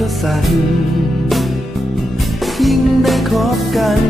ก็สั่นยิ่งได้คบกัน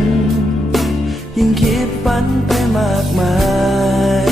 ยิ่งคิดฝันไปมากมาย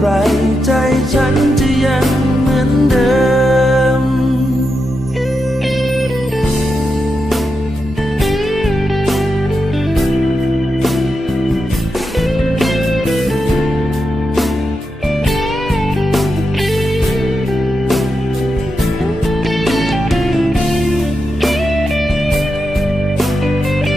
ไ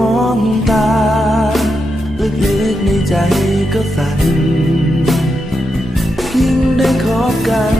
มองตา ลึกๆในใจก็สั่นยิ่งได้คบกัน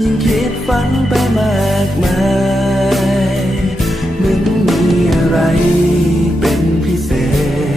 ยิ่งคิดฝันไปมากมายเหมือนมีอะไรเป็นพิเศ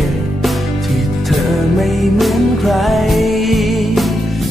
ษ ที่เธอไม่เหมือนใคร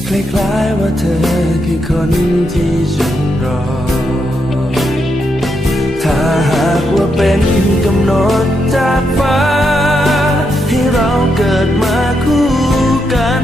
คล้ายๆว่าเธอคือคนที่ฉันรอ ดมาคู่กัน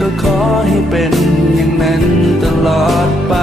ก็ขอให้เป็นอย่างนั้นตลอดไป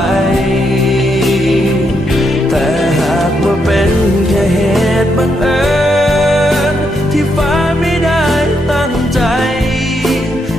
แต่หากว่าเป็นแค่เหตุบังเอิญที่ฟ้าไม่ได้ตั้งใจ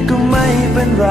ก็ไม่เป็นไร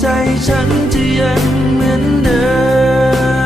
ใจฉันจะยังเหมือนเดิ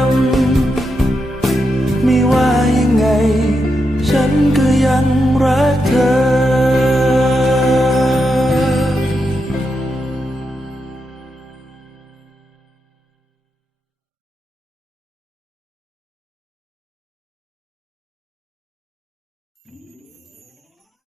ม ไม่ว่ายังไง ฉันก็ยังรักเธอ